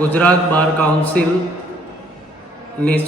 ગુજરાત બાર કાઉન્સિલની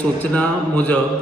સૂચના મુજબ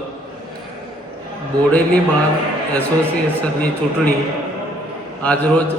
બોડેલી બાર એસોસિએશનની ચૂંટણી આજરોજ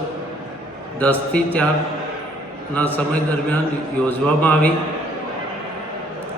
દસથી ચારના સમય દરમિયાન યોજવામાં આવી.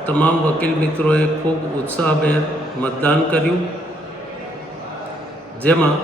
તમામ વકીલ મિત્રોએ ખૂબ ઉત્સાહભેર મતદાન કર્યું. જેમાં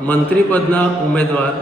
મંત્રીપદના ઉમેદવાર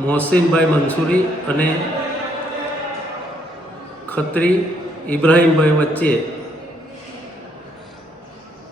મોહસિનભાઈ મંસૂરી અને ખત્રી ઇબ્રાહીમભાઈ વચ્ચે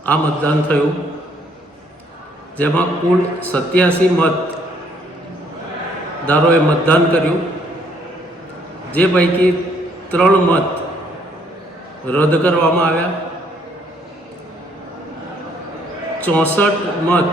આ મતદાન થયું, જેમાં કુલ સત્યાસી મત દારોએ મતદાન કર્યું, જે પૈકી ત્રણ મત રદ કરવામાં આવ્યા. ચોસઠ મત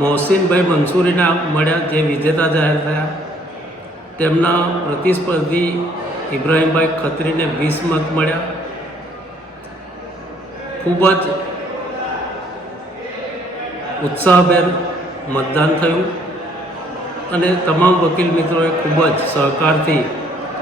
મોહસિનભાઈ મંસૂરીના મળ્યા, જે વિજેતા જાહેર થયા. તેમના પ્રતિસ્પર્ધી ઇબ્રાહીમભાઈ ખત્રીને વીસ મત મળ્યા. ખૂબ જ ઉત્સાહભેર મતદાન થયું અને તમામ વકીલ મિત્રોએ ખૂબ જ સહકારથી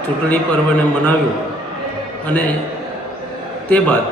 ચૂંટણી પર્વને મનાવ્યું અને તે બાદ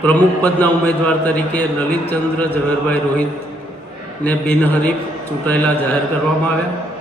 પ્રમુખ પદના ઉમેદવાર તરીકે લલિતચંદ્ર ઝવેરભાઈ રોહિતને બિનહરીફ ચૂંટાયેલા જાહેર કરવામાં આવ્યા.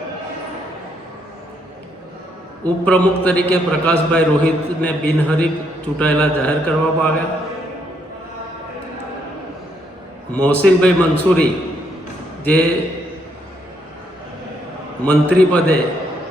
ઉપપ્રમુખ તરીકે પ્રકાશભાઈ રોહિતને બિનહરીફ ચૂંટાયેલા જાહેર કરવામાં આવ્યા. મોહસિનભાઈ મંસૂરી, જે મંત્રી પદે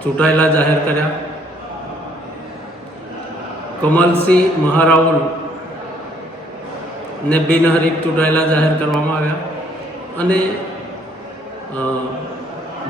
ચૂંટાયેલા જાહેર કર્યા. કમલસિંહ મહારાઉલ ને બિનહરીફ ચૂંટાયેલા જાહેર કરવામાં આવ્યા. અને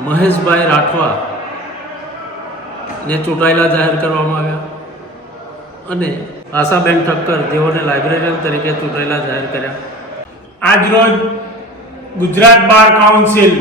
મહેશભાઈ રાઠવા ને ચૂંટાયેલા જાહેર કરવામાં આવ્યા. અને આશાબેન ઠક્કર જેઓને લાઇબ્રેરિયન તરીકે ચૂંટાયેલા જાહેર કર્યા. આજરોજ ગુજરાત બાર કાઉન્સિલ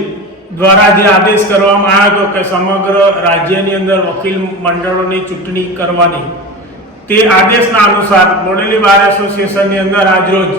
દ્વારા જે આદેશ કરવામાં આવ્યો હતો કે સમગ્ર રાજ્યની અંદર વકીલ મંડળોની ચૂંટણી કરવાની, તે આદેશના અનુસાર બોડેલી બાર એસોસિએશનની અંદર આજરોજ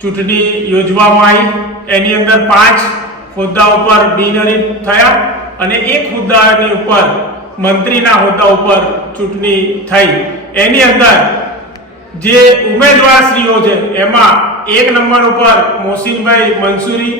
ચૂંટણી યોજવામાં આવી. એની અંદર પાંચ હોદ્દા ઉપર બિનહરીફ થયા અને એક હોદ્દાની ઉપર મંત્રીના હોદ્દા ઉપર ચૂંટણી થઈ. એની અંદર જે ઉમેદવારશ્રીઓ છે, એમાં એક નંબર ઉપર મોહસિનભાઈ મંસૂરી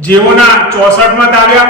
જેઓના ચોસઠ મત આવ્યા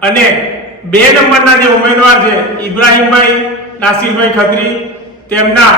અને બે નંબરના જે ઉમેદવાર છે, ઇબ્રાહીમભાઈ નાસિરભાઈ ખત્રી, તેમના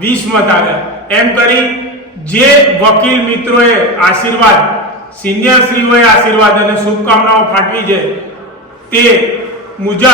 વીસ મત આવ્યા. એમ કરી જે વકીલ મિત્રોએ આશીર્વાદ, સિનિયર શ્રીઓએ આશીર્વાદ અને શુભકામનાઓ ફાટવી છે, તે મુજબ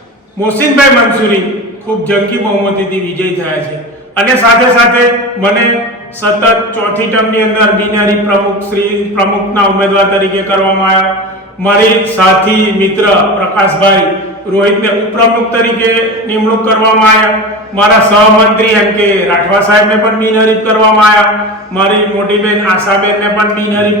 મોહસિનભાઈ મંસૂરી, ખૂબ જંગી બહુમતીથી વિજય થયા છે. અને સાથે સાથે મને સતત ચોથી ટર્મની અંદર બિનારી પ્રમુખ શ્રી, પ્રમુખના ઉમેદવાર તરીકે કરવામાં આવ્યા. મારી સાથી મિત્ર પ્રકાશભાઈ રોહિતને ઉપપ્રમુખ તરીકે નિમણૂક કરવામાં આવ્યા. મારા સહમંત્રી એમ કે રાઠવા સાહેબને પણ બિનહરીફ કરવામાં આવ્યા. મારી મોટી બેન આશાબેનને પણ બિનહરીફ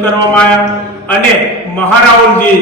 કરવામાં આવ્યા. અને મહારાઉલજી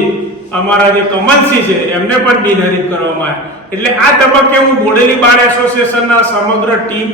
અમારા જે કમલસિંહ છે, એમને પણ બિનહરીફ કરવામાં આવ્યા. એટલે આ તબક્કે હું બોડેલી બાર એસોસિએશનના સમગ્ર ટીમ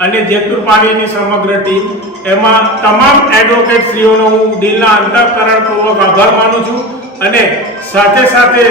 અને જેતુર પાણીની સમગ્ર ટીમ, એમાં તમામ એડવોકેટ શ્રીઓનો હું દિલના અંતઃકરણપૂર્વક આભાર માનું છું અને સાથે સાથે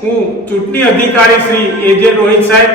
હું ચૂંટણી અધિકારી શ્રી એજે રોહિત સાહેબ,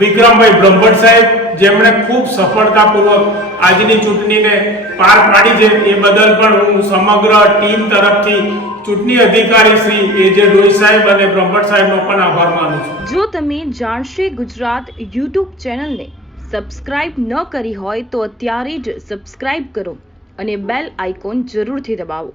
વિક્રમભાઈ બ્રહ્મભટ્ટ સાહેબ જેમણે ખૂબ સફળતાપૂર્વક આજની ચૂંટણીને પાર પાડી છે, એ બદલ પણ હું સમગ્ર ટીમ તરફથી ચૂંટણી અધિકારી શ્રી એજે રોહિત સાહેબ અને બ્રહ્મટ સાહેબનો પણ આભાર માનું છું. જો તમે જાણશે ગુજરાત યુટ્યુબ ચેનલને સબસ્ક્રાઇબ ન કરી હોય તો અત્યારે જ સબસ્ક્રાઇબ કરો અને બેલ આઇકોન જરૂરથી દબાવો.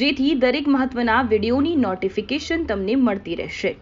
જેથી દરેક મહત્વના વિડીયોની નોટિફિકેશન તમને મળતી રહેશે.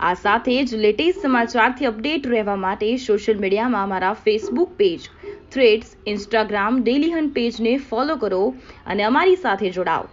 આ સાથે જ લેટેસ્ટ સમાચારથી અપડેટ રહેવા માટે સોશિયલ મીડિયામાં અમારા Facebook page Threads Instagram Dailyhunt પેજને ફોલો કરો અને અમારી સાથે જોડાઓ.